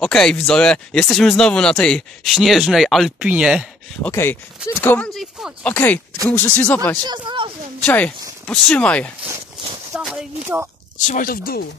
Okej, widzowie, jesteśmy znowu na tej śnieżnej Alpinie. Okej, tylko... Andrzej, wchodź. Okej, tylko muszę się złapać. Ja znalazłem. Czekaj, potrzymaj. Dawaj mi to. Trzymaj to w dół.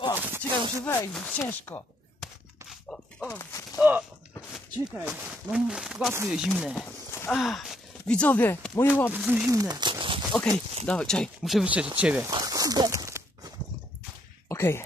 O, czekaj, muszę wejść, ciężko. O, o, o. Czekaj, mam łapy zimne. Widzowie, moje łapy są zimne. Okej, dawaj, czekaj, muszę wystrzeć od ciebie. Okej,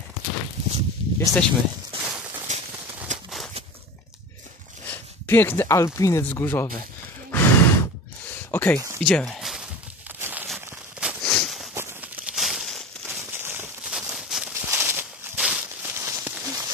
jesteśmy. Piękne Alpiny wzgórzowe. Okej, idziemy.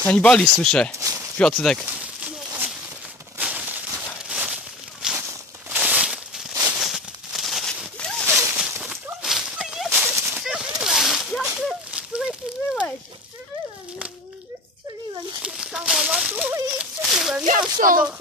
Kanibali słyszę. Piotrek. Ja ty tutaj ty byłeś. Przeżyłem. Strzeliłem się z samolotu i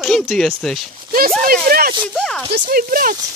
Kim ty jesteś? To jest mój brat! To jest mój brat!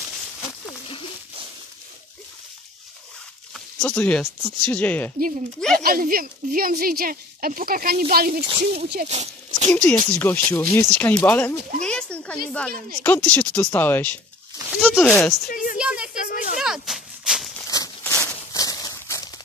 Co tu jest? Co tu się dzieje? Nie wiem, ale wiem, wiem, że idzie epoka kanibali, więc musimy uciekać. Z kim ty jesteś, gościu? Nie jesteś kanibalem? Nie jestem kanibalem. Skąd ty się tu dostałeś? Co to jest? To jest Janek, to jest mój brat.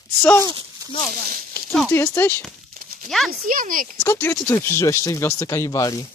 Co? No właśnie. Kim ty jesteś? To Jan, jest Janek! Skąd ty, ty tutaj przyżyłeś w tej wiosce kanibali?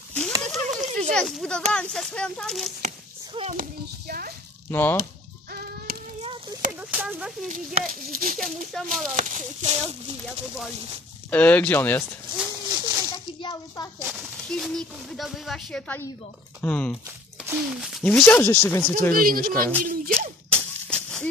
Że zbudowałem sobie swoją tam jest swoją liścia. No. A ja tu się dostałem właśnie widzicie, widzicie mój samolot się rozbija powoli. E, gdzie on jest? Tutaj taki biały pasek. Z silników wydobywa się paliwo. Hmm. Nie wiedziałem, że jeszcze więcej tutaj ludzi mieszkają. normalni ludzie? Yy,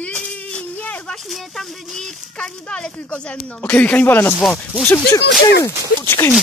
nie, właśnie tam byli kanibale tylko ze mną. Okej, kanibale nas wołam. Muszę, muszę, uciekajmy! Uciekajmy!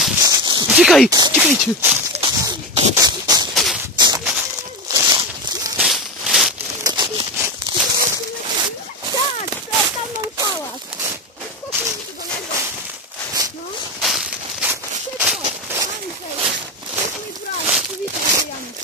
Uciekaj! Uciekajcie! Tak, tak, tam mam pałac. No. Szybko! Andrzej! To jest mój brat! Przywitaj się, Janek.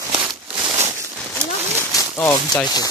O, witajcie.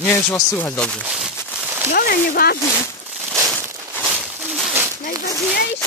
Nie wiem, czy was słychać dobrze. Dobra, nieważne. Najważniejsze,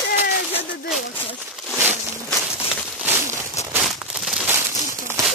żeby było coś.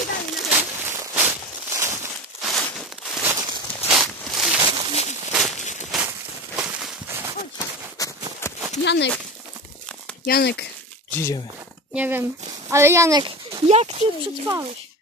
Dalej na razie. Janek! Janek! Gdzie idziemy? Nie wiem, ale Janek, jak ty przetrwałeś?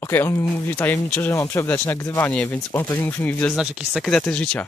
Okej, on mi mówi tajemniczo, że mam przebrać nagrywanie, więc on pewnie musi mi zaznaczyć jakieś sekrety życia.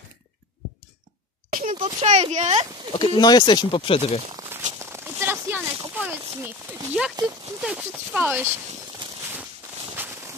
Jesteśmy po przerwie. Okej, no jesteśmy po przerwie. I teraz Janek, opowiedz mi, jak ty tutaj przetrwałeś?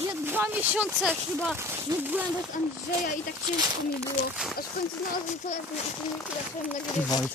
Ja dwa miesiące chyba nie byłem bez Andrzeja i tak ciężko mi było. Aż w końcu znalazłem to, jak jak zacząłem nagrywać. Kanibale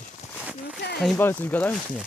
Okej. kanibale coś gadają, czy nie?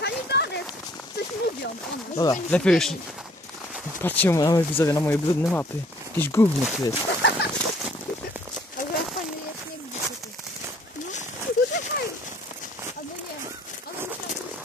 Kanibale coś mówią o nas. Dobra, lepiej już... Patrzcie, mamy widzowie na moje brudne mapy. Jakieś gówno tu jest.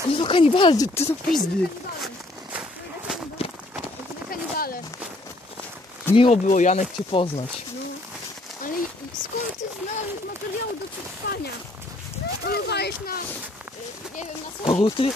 Nie. No, to kanibale, to, to są pizdy. Miło było Janek cię poznać. No, ale skąd ty znalazłeś materiały do przetrwania? Polowałeś na, y, nie wiem, na co? Koguty?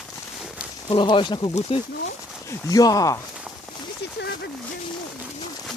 Polowałeś na koguty? No, Ja! Wiecie co, nawet bym mógł,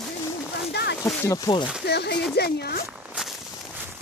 bym mógł wam dać Chodźcie na pole. trochę jedzenia.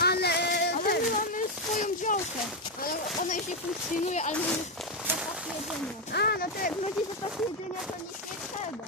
Ale... ale my mamy swoją działkę. Ale ona już nie funkcjonuje, ale mamy zapas jedzenia. A, no to jak macie zapas jedzenia, to nic nie trzeba.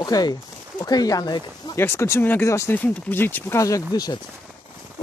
Okej, okej Janek. Jak skończymy nagrywać ten film, to później ci pokażę jak wyszedł.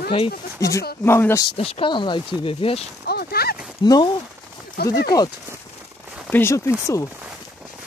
Okej? spoko, I mamy nasz, nasz kanał na YouTube, wiesz? O, tak? No! Dody kot. 55 słów.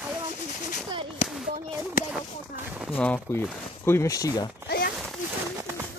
Ale mam 54, bo nie rudego kota. No, chuj. Chuj mnie ściga. A ja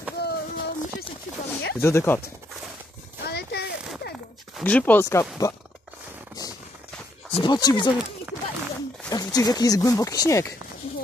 bo muszę sobie przypomnieć. Dody kot. Ale te, tego. Grzy Polska. Ba. Zobaczcie widzowie, jaki jest głęboki śnieg. No.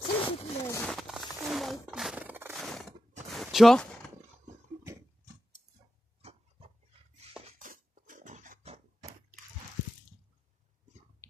Co mi się tu robi? Cio?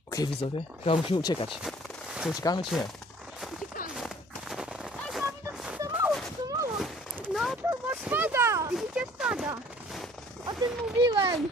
Okej widzowie, chyba musimy uciekać. Co, uciekamy czy nie? Uciekamy. Ej, to samolot, samolot. No to bo spada. Widzicie, spada. O tym mówiłem.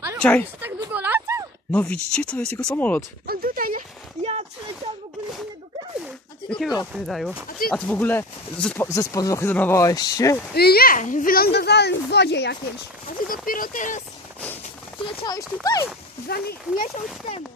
Ale Czaj. on jeszcze tak długo lata? No widzicie, to jest jego samolot. On tutaj, ja przyleciałam w ogóle z innego kraju. A ty Jakiego odkrydają? A ty... A ty w ogóle ze, spo, ze spadochronowałeś się? Nie, wylądowałem w wodzie jakiejś. A ty dopiero teraz przyleciałeś tutaj? Dwa mi- miesiąc temu.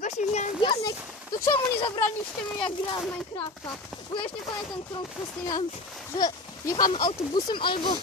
Właśnie miałem Janek, to czemu nie zabraliście mnie jak grałem w Minecrafta? Bo ja już nie pamiętam, którą kwestię miałem, że jechałem autobusem albo...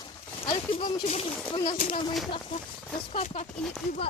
Ale chyba mi się bardzo przypomina, że grałem w Minecrafta na skarbkach i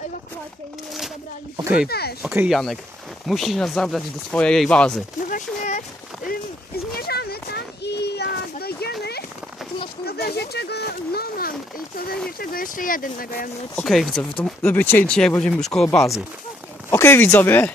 ewakuacja i mnie nie zabrali. Okej, też. okej Janek. Musisz nas zabrać do swojej bazy. No właśnie, ym, zmierzamy tam i jak dojdziemy, A ty masz to kurde? będzie czego, no mam, i to będzie czego jeszcze jeden nagramy odcinek. Okej widzowie, to robię cięcie jak będziemy już koło bazy. Okej widzowie,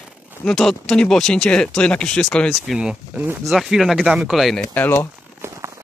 no to, to nie było cięcie, to jednak już jest koniec filmu. Za chwilę nagramy kolejny. Elo.